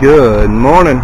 Good morning,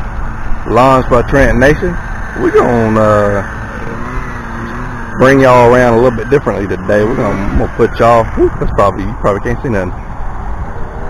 Lawns by Trent Nation. We're gonna uh, bring y'all around a little bit differently today. We're I'm gonna put y'all. That's probably you probably can't see nothing.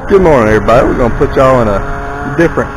Good morning, everybody. We're gonna put y'all in a different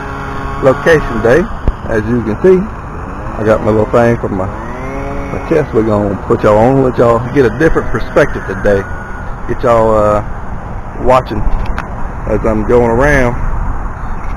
location today. As you can see, I got my little thing from my my chest. We're gonna put y'all on, let y'all get a different perspective today. Get y'all uh, watching as I'm going around.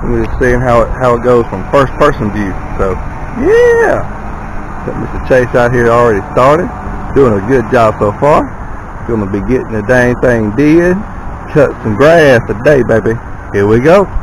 I'm just seeing how it how it goes from first person view. So yeah, got Mr. Chase out here already started, doing a good job so far. Gonna be getting the dang thing did. Cut some grass today, baby. Here we go.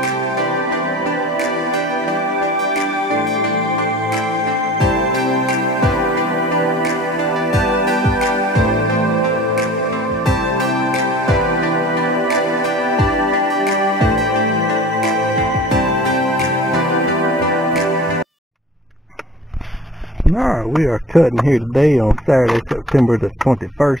We are cutting here today on Saturday, September the 21st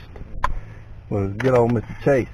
with good old Mr. Chase.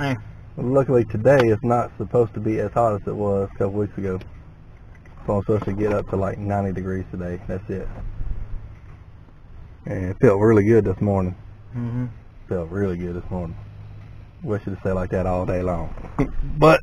Eh. Luckily today it's not supposed to be as hot as it was a couple weeks ago. So I'm supposed to get up to like 90 degrees today. That's it. And it felt really good this morning. Mm-hmm. Felt really good this morning. Wish it stay like that all day long. but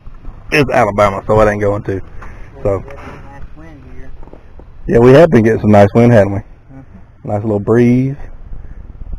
it's Alabama, so it ain't going to. So Nice wind here. Yeah, we have been getting some nice wind, hadn't we? Nice little breeze,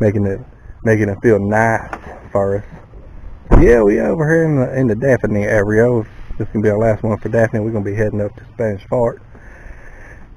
making it making it feel nice for us. Yeah, we over here in the in the Daphne area. This gonna be our last one for Daphne. We're gonna be heading up to Spanish Fort,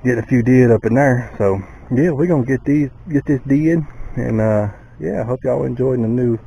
getting a few deer up in there. So yeah, we're gonna get these get this deer, and uh, yeah, I hope y'all enjoying the new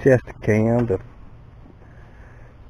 chest cam, the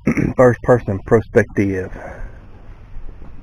first person perspective.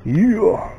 Yeah.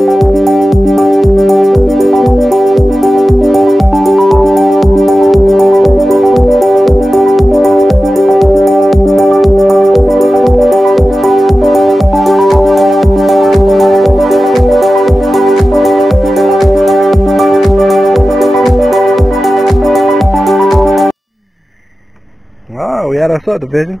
Got our subdivision.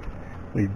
We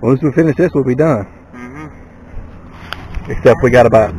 once we finish this, we'll be done. Mm-hmm. Except we got about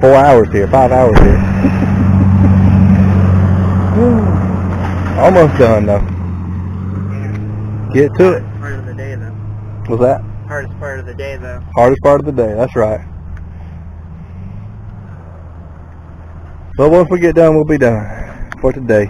four hours here, five hours here. Almost done though. Get to it. Part of the day though. What's that? Hardest part of the day though. Hardest part of the day. That's right. But once we get done, we'll be done for today.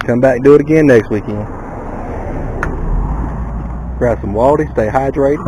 Come back and do it again next weekend. Grab some water, stay hydrated.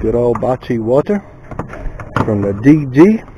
Good old Bachi water from the DG.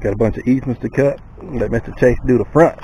Got a bunch of easements to cut. Let Mr. Chase do the front.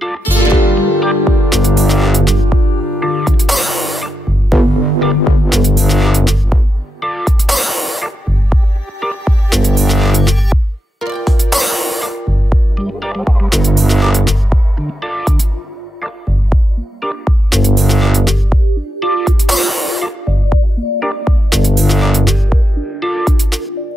Bye.